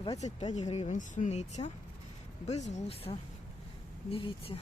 25 гривень суниця без вуса. Дивіться,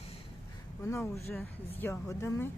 вона вже з ягодами.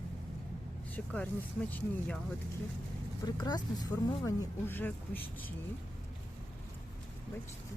Шикарні смачні ягодки. Прекрасно сформовані уже кущі. Бачите?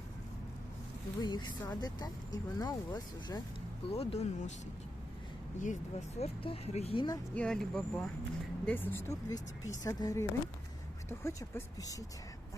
Ви їх садите і вона у вас вже плодоносить. Є два сорти Регіна і Алібаба. 10 штук 250 гривень. Хто хоче, поспішіть. А,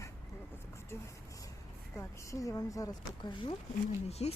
закрутилась. Так, ще я вам зараз покажу. У мене є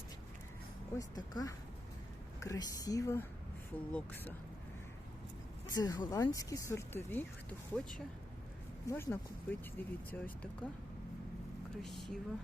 ось така красива флокса. Це голландські сортові, хто хоче, можна купити. Дивіться, ось така красива.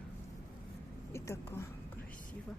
І така красива.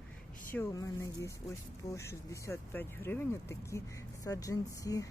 Ще у мене є ось по 65 гривень такі саджанці.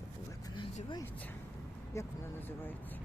Забула, як вона називається. Як вона називається?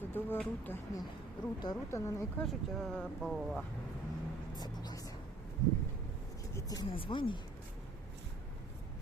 Судова рута. Ні, рута, рута на неї кажуть, а балова. Забулася. Скільки тих названий?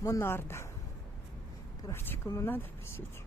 Монарда. Коротше, кому надо, пишіть.